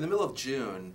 In the middle of June,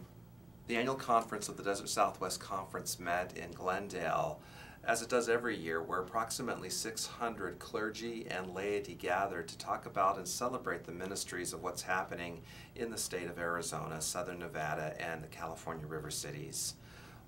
the annual conference of the Desert Southwest Conference met in Glendale, as it does every year, where approximately 600 clergy and laity gathered to talk about and celebrate the ministries of what's happening in the state of Arizona, southern Nevada, and the California river cities.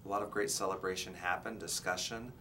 A lot of great celebration happened, discussion,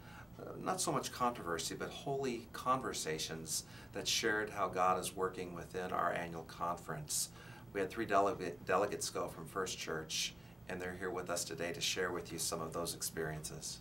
uh, not so much controversy, but holy conversations that shared how God is working within our annual conference. We had three delegate, delegates go from First Church, and they're here with us today to share with you some of those experiences.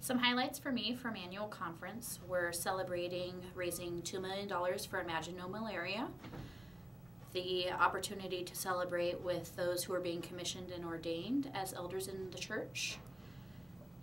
Some highlights for me from annual conference were celebrating raising $2 million for Imagine No Malaria, the opportunity to celebrate with those who are being commissioned and ordained as elders in the church,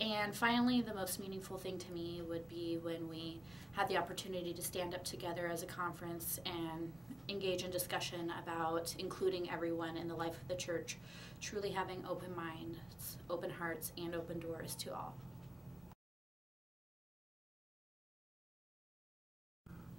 and finally, the most meaningful thing to me would be when we had the opportunity to stand up together as a conference and engage in discussion about including everyone in the life of the church, truly having open minds, open hearts, and open doors to all.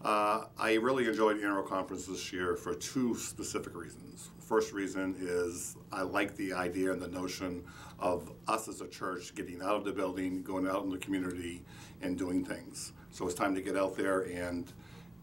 Uh, I really enjoyed Annual Conference this year for two specific reasons. First reason is I like the idea and the notion of us as a church getting out of the building, going out in the community, and doing things. So it's time to get out there and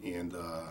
and uh,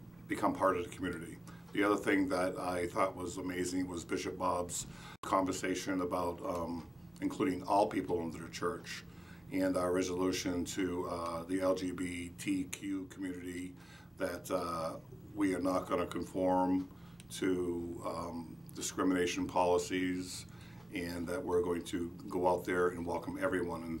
become part of the community. The other thing that I thought was amazing was Bishop Bob's conversation about um, including all people in the church and our resolution to uh, the LGBTQ community that uh, we are not going to conform to um, discrimination policies and that we're going to go out there and welcome everyone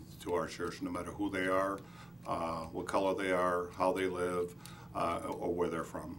into our church, no matter who they are, uh, what color they are, how they live, uh, or where they're from.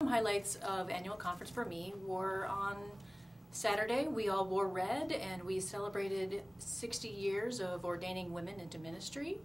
Some highlights of annual conference for me were on Saturday, we all wore red and we celebrated 60 years of ordaining women into ministry.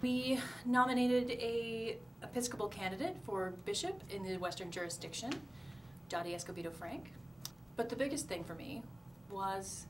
We nominated a Episcopal candidate for bishop in the Western jurisdiction, Dottie Escobedo Frank. But the biggest thing for me was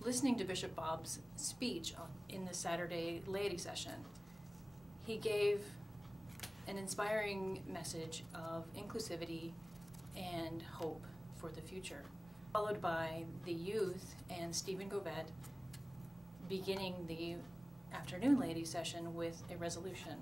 listening to Bishop Bob's speech in the Saturday laity session. He gave an inspiring message of inclusivity and hope for the future followed by the youth and Stephen Govet beginning the afternoon laity session with a resolution.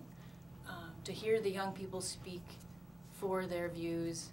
Um, to hear the young people speak for their views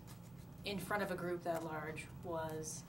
in front of a group that large was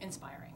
inspiring.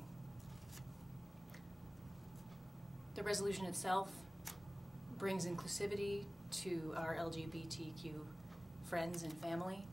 The resolution itself brings inclusivity to our LGBTQ friends and family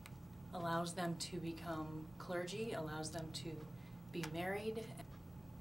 allows them to become clergy, allows them to be married.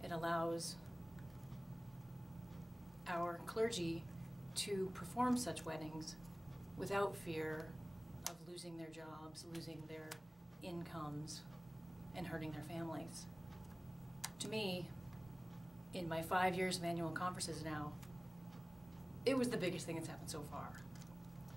It allows our clergy to perform such weddings without fear of losing their jobs, losing their incomes, and hurting their families. To me, in my five years of annual conferences now, it was the biggest thing that's happened so far.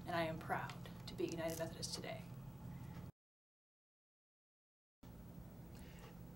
And I am proud to be United Methodist today.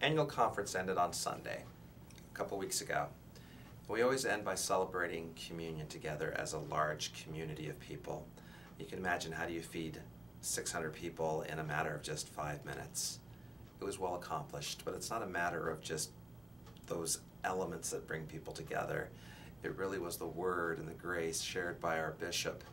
Annual conference ended on Sunday, a couple weeks ago. We always end by celebrating communion together as a large community of people. You can imagine how do you feed 600 people in a matter of just five minutes. It was well accomplished, but it's not a matter of just those elements that bring people together. It really was the word and the grace shared by our bishop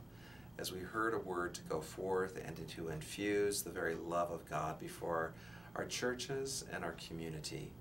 as we heard a word to go forth and to infuse the very love of God before our churches and our community,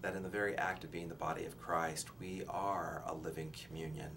that in the very act of being the body of Christ, we are a living communion.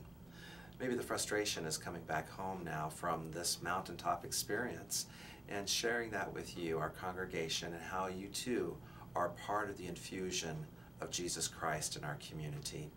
Maybe the frustration is coming back home now from this mountaintop experience and sharing that with you, our congregation, and how you too are part of the infusion of Jesus Christ in our community.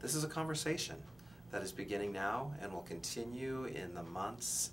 This is a conversation that is beginning now and will continue in the months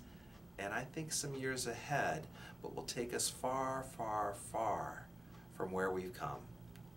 and I think some years ahead, but will take us far, far, far from where we've come.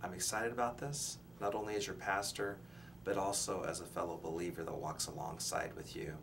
I'm excited about this, not only as your pastor, but also as a fellow believer that walks alongside with you.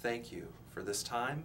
Thank you for this time.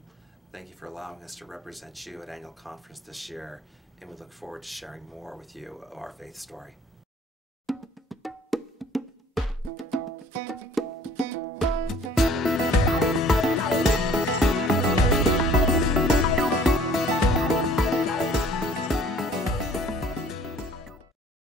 Thank you for allowing us to represent you at annual conference this year, and we look forward to sharing more with you of our faith story.